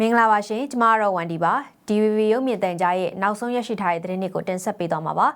မင်္ဂလာပါရှင်ကျမကတော့ဝန်ဒီပါ DVB ရုပ်မြင်သံကြားရဲ့နောက်ဆုံးရရှိထားတဲ့သတင်းတွေကိုတင်ဆက်ပေးသွားမှာပါ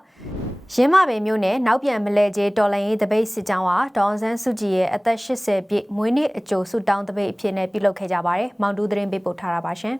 ရင်းမပင်မျိုးနဲ့နောက်ပြန်မလဲကျေးတော်လိုင်းရေးတပိတ်စစ်ကြောင်းဟာဒေါန်ဆန်းစုကြည်ရဲ့အသက်80ပြည့်မွေးနေ့အကြိုဆုတောင်းတပိတ်အဖြစ်နဲ့ပြုလုပ်ခဲ့ကြပါတယ်မောင်တူသတင်းပေးပို့ထားတာပါရှင်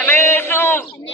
အမေစု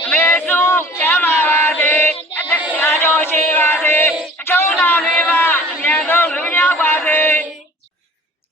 အမေစုကျမ်းပါပါစေအသက်ရာကျော်ရှိပါစေအထုံးတော်တွေပါအမြန်ဆုံးလူမြောက်ပါစေ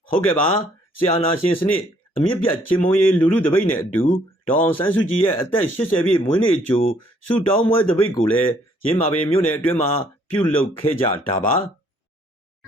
ဟုတ်ကဲ့ပါ ဆီအာနာရှင်စနစ်အမြင့်ပြတ်ချင်းမုံရေးလူလူတပိတ်နဲ့အတူဒေါအောင်ဆန်းစုကြည်ရဲ့အသက်80ပြည့်မွေးနေ့အကျိုးဆုတောင်းပွဲတပိတ်ကိုလည်းရင်းမာပင်မြို့နယ်အတွင်းမှာပြုလုပ်ခဲ့ကြတာပါ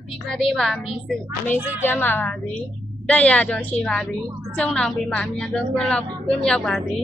ဒီပတ်သေးပါမင်းစုအမေစုကျမ်းပါပါစေတက်ရကြောရှိပါစေအချုံအောင်ပေးမှအမြန်ဆုံးခွင့်လောက်ခွင့်မြောက်ပါစေ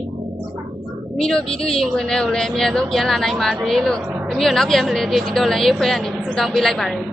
မိတို့ပြည်သူရင်ခွင်တွေကိုလည်းအမြန်ဆုံးပြန်လာနိုင်ပါစေလို့တမီးတို့နောက်ပြန်မလဲဒီတော်လန်ရေးဖွဲကနေဆုတောင်းပေးလိုက်ပါတယ်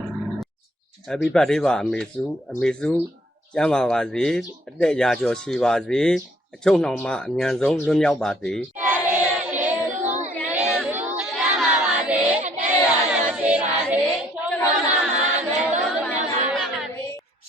Happy birthday ပါအမေစုအမေစု ကျမ်းပါပါစေအသက်ရာကျော်ရှိပါစေအချုံနှောင်မှအမြန်ဆုံးလွတ်မြောက်ပါစေ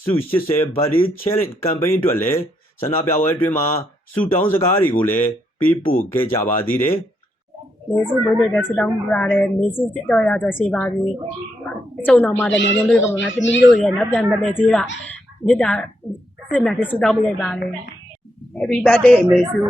ဆု80 birthday challenge campaign အတွက်လည်းဆန္ဒပြပွဲအတွင်းမှာဆုတောင်းစကားတွေကိုလည်းပေးပို့ခဲ့ကြပါသေးတယ်မေစုမွေးနေ့တဲ့ဆတောင်းပြရတယ်မေစုတော်ရကျော်ရှိပါပြီအချုံတော်မှလည်းညညလေးကပုံလားတမီးတို့ရဲ့နောက်ပြန်မလဲသေးတာ မြစ်တာစစ်မှန်တဲ့ဆတောင်းပြလိုက်ပါလေ Happy birthday အမေစု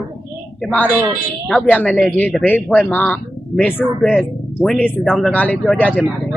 ကျမတို့နောက်ပြန်မလဲကြီးတပိတ်ဖွဲ့မှာအမေစုအတွက်ဝင်းနေစုတောင်းစကားလေးပြောကြချင်ပါတယ်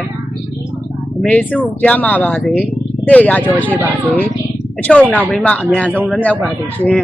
အမေစုကျမ်းပါပါစေအသေးရကြော်ရှိပါစေအချုံနောက်ဘေးမှာအမြန်ဆုံးလွတ်မြောက်ပါစေရှင်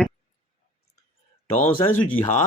ဒေါအောင်ဆန်းစုကြည်ဟာ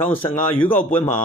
2015ရွေးကောက်ပွဲမှာ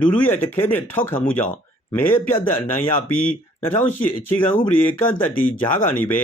လူလူရဲ့တခဲနဲ့ထောက်ခံမှုကြောင့်မဲပြတ်သက်အနိုင်ရပြီး2008အခြေခံဥပဒေကန့်သက်တီကြားကနေပဲ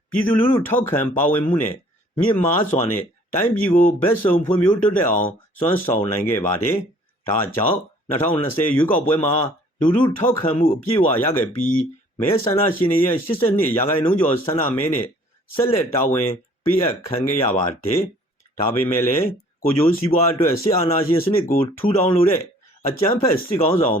ပြည်သူလူထုထောက်ခံပါဝင်မှုနဲ့မြင့်မားစွာနဲ့တိုင်းပြည်ကိုဘက်စုံဖွံ့ဖြိုးတိုးတက်အောင်စွမ်းဆောင်နိုင်ခဲ့ပါတယ်။ဒါကြောင့်2020ရွေးကောက်ပွဲမှာလူထုထောက်ခံမှုအပြည့်အဝရခဲ့ပြီးမဲဆန္ဒရှင်တွေရဲ့82ရာခိုင်နှုန်းကျော်ဆန္ဒမဲနဲ့ဆက်လက်တာဝန်ပေးအပ်ခံခဲ့ရပါတယ်။ဒါပေမဲ့လည်းကိုကျိုးစည်းပွားအတွက်စစ်အာဏာရှင်စနစ်ကိုထူထောင်လိုတဲ့အကြမ်းဖက်စစ်ကောင်းဆောင်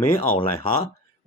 မင်းအောင်လှိုင်ဟာ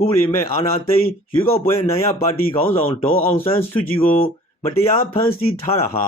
ဥပဒေမဲ့အာဏာသိမ်းရွေးကောက်ပွဲအနိုင်ရပါတီခေါင်းဆောင်ဒေါ်အောင်ဆန်းစုကြည်ကို မတရားဖမ်းဆီးထားတာဟာ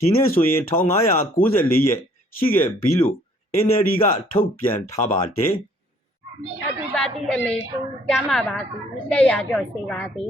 ဒီနေ့ဆိုရင်1994ရက်ရှိခဲ့ပြီလို့ NLD ကထုတ်ပြန်ထားပါတယ် Happy birthday အမေစုကျမ်းပါပါစေတက်ရကြောရှိပါစေ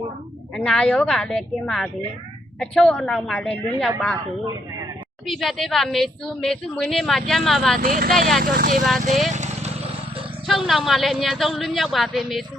အနာရောဂါလည်းကင်းပါစေအချုံအနောက်မှာလည်းလွတ်မြောက်ပါစေ Happy birthday ပါမေစုမေစုမွေးနေ့မှာကျမ်းပါပါစေတက်ရကြောရှိပါစေချုံနောက်မှာလည်းအမြန်ဆုံးလွတ်မြောက်ပါစေမေစု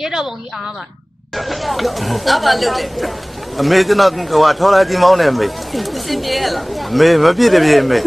ရေတော်ဘုံကြီးအောင်ပါ အမေကျွန်တော်ဟိုဟာထော်လာကြီးမောင်းနေအမေအစင်ပြေရလားအမေမပြည့်တပြည့်အမေ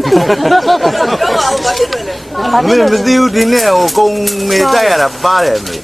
အမေမသိဘူးဒီနေ့ဟိုကုံနေတိုက်ရတာပါတယ်အမေ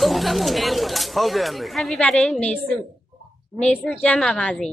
ကုံထမ်းမှုနေလို့လားဟုတ်တယ်အမေ Happy birthday မေစုမေစုကျမ်းပါပါစေ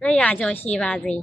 တက်ရကြောရှိပါစေ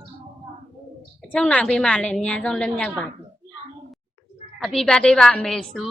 အချုံနောက်ပေးမှလည်းအမြန်ဆုံးလွတ်မြောက်ပါစေ Happy birthday ပါအမေစု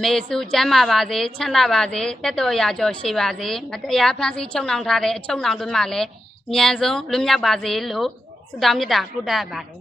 မေစုကျမ်းပါပါစေချမ်းသာပါစေတက်တော်ရာကျော်ရှိပါစေမတရားဖန်ဆီးချုပ်နှောင်ထားတဲ့အချုပ်နှောင်တွေမှလည်းအမြန်ဆုံးလွတ်မြောက်ပါစေလို့ဆုတောင်းမေတ္တာပို့တတ်ပါတယ်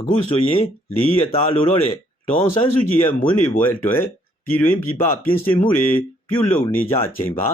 အခုဆိုရင်လီရသားလိုတော့တဲ့ဒေါ်အောင်ဆန်းစုကြည်ရဲ့မွေးနေ့ပွဲအတွက်ပြည်တွင်းပြည်ပပြင်ဆင်မှုတွေပြုလုပ်နေကြချိန်ပါ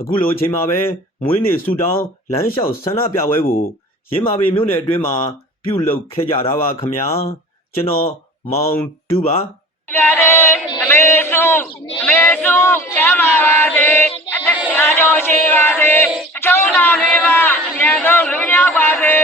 အခုလိုချိန်မှာပဲမွေးနေ့ဆူတောင်းလမ်းလျှောက်ဆန္ဒပြပွဲကိုရင်းမာပင်မြို့နယ်အတွင်းမှာပြုလုပ်ခဲ့ကြတာပါခမညာကျွန်တော်မောင်တူပါပြတယ်အမေ စုအမေစုကျမ်းပါပါစေအသက်ရာကျော်ရှိပါစေအထုံးတော်တွေပါအမြန်ဆုံးလူမြောက်ပါစေ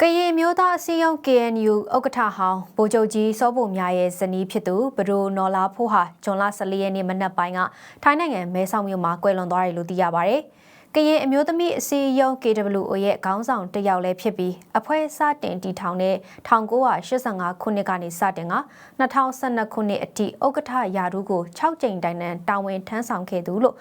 ကရင်မျိုးသားအစည်းအရုံး KNU ဥက္ကဋ္ဌဟောင်းဗိုလ်ချုပ်ကြီးစောဘုံမြရဲ့ဇနီးဖြစ်သူဘဒိုနော်လာဖိုးဟာဂျွန်လ14ရက်နေ့မနက်ပိုင်းကထိုင်းနိုင်ငံမဲဆောက်မြို့မှာကွယ်လွန်သွားတယ်လို့သိရပါဗျ။ ကရင်အမျိုးသမီးအစည်းအရုံး KWO ရဲ့ခေါင်းဆောင်တစ်ယောက်လည်းဖြစ်ပြီးအဖွဲ့စတင်တည်ထောင်တဲ့1985ခုနှစ်ကနေစတင်က2012ခုနှစ်အထိဥက္ကဋ္ဌယာဒူးကို6ကြိမ်တိုင်တန်တာဝန်ထမ်းဆောင်ခဲ့သူလို့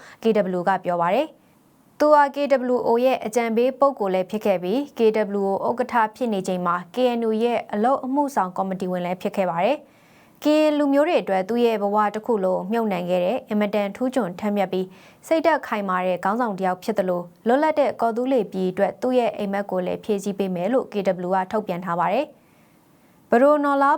KWO ကပြောပါဗျ။သူဟာ KWO ရဲ့အကြံပေးပုဂ္ဂိုလ်လည်းဖြစ်ခဲ့ပြီး KWO ဥက္ကဋ္ဌဖြစ်နေချိန်မှာ KNU ရဲ့အလုပ်အမှုဆောင်ကော်မတီဝင်လည်းဖြစ်ခဲ့ပါတယ်။ KN လူမျိုးတွေအတွက်သူ့ရဲ့ဘဝတစ်ခုလုံးမြုပ်နှံခဲ့တဲ့အင်မတန်ထူးချွန်ထက်မြက်ပြီးစိတ်သက်ခိုင်မာတဲ့ခေါင်းဆောင်တစ်ယောက်ဖြစ်တယ်လို့လွတ်လပ်တဲ့ကော်တူးလေပြည်အတွက်သူ့ရဲ့အိမ်မက်ကိုလည်းဖြည့်ဆည်းပေးမယ်လို့ KW ကထုတ်ပြန်ထားပါတယ်။ဘရိုနော်လာ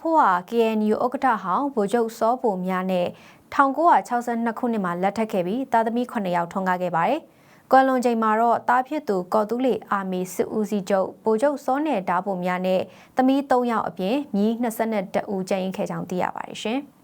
ဖိုးဟာ KNU ဥက္ကဋ္ဌဟောင်းဗိုလ်ချုပ်စောပုံများနဲ့1962ခုနှစ်မှာလက်ထပ်ခဲ့ပြီးတာသမီ9ယောက်ထွန်းကားခဲ့ပါတယ်။ ကွယ်လွန်ချိန်မှာတော့တားဖြစ်သူကော်တူးလီအာမီစစ်ဦးစီးချုပ်ဗိုလ်ချုပ်စောနယ်ဓာပုံများနဲ့သမီး3ယောက်အပြင်မြီး22ဦးကျန်ရင်ခဲ့ကြောင်းသိရပါတယ်ရှင်။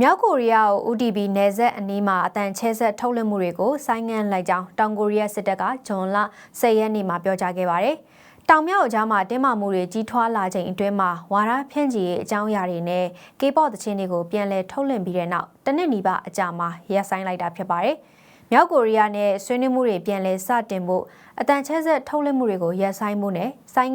မြောက်ကိုရီးယားကို UDP နယ်စပ်အနီးမှာအတန်ချဲဆက်ထုတ်လွှင့်မှုတွေကိုဆိုင်းငံ့လိုက်ကြောင်းတောင်ကိုရီးယားစစ်တပ်ကဂျွန်လ10ရက်နေ့မှာပြောကြားခဲ့ပါတယ်။ တောင်မြောက်အကြားမှာတင်းမာမှုတွေကြီးထွားလာချိန်အတွင်းမှာဝါရဖြန့်ချီရေးအကြောင်းအရာတွေနဲ့ကေပေါ့သချင်းတွေကိုပြန်လည်ထုတ်လွှင့်ပြီးတဲ့နောက်တနစ်နီးပါအကြာမှာရပ်ဆိုင်းလိုက်တာဖြစ်ပါတယ်။မြောက်ကိုရီးယားနဲ့ဆွေးနွေးမှုတွေပြန်လည်စတင်ဖို့အတန်ချဲဆက်ထုတ်လွှင့်မှုတွေကိုရပ်ဆိုင်းမှုနဲ့ဆိုင်း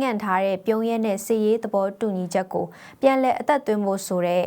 ငံ့ထားတဲ့ပြုံးရဲနဲ့စီရေးသဘောတူညီချက်ကိုပြန်လည်အသက်သွင်းဖို့ဆိုတဲ့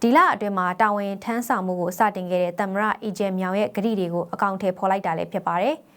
ဒီလအတွင်းမှာတာဝန်ထမ်းဆောင်မှုကိုစတင်ခဲ့တဲ့သမ္မတအီဂျင်မြောင်ရဲ့ဂရီတွေကိုအကောင့်ထဲဖော်လိုက်တာလည်းဖြစ်ပါတယ်။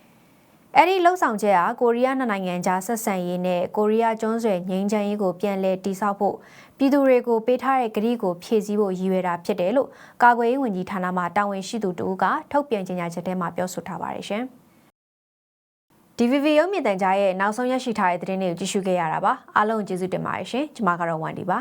အဲ့ဒီလှုပ်ဆောင်ချက်ဟာကိုရီးယားနှစ်နိုင်ငံကြားဆက်ဆံရေးနဲ့ကိုရီးယားကျွန်းဆွယ်ငြိမ်းချမ်းရေးကိုပြန်လည်တည်ဆောက်ဖို့ပြည်သူတွေကိုပေးထားတဲ့ဂရီကိုဖြည့်ဆည်းဖို့ရည်ရွယ်တာဖြစ်တယ်လို့ကာကွယ်ရေးဝန်ကြီးဌာနမှတာဝန်ရှိသူတူကထုတ်ပြန်ကြေညာချက်ထဲမှာပြောဆိုထားပါတယ်ရှင်။ DVV ရုပ်မြင်သံကြားရဲ့နောက်ဆုံးရရှိထားတဲ့သတင်းတွေကိုကြည့်ရှုခဲ့ရတာပါအားလုံးကျေးဇူးတင်ပါတယ်ရှင်ကျွန်မကတော့ဝန်ဒီပါ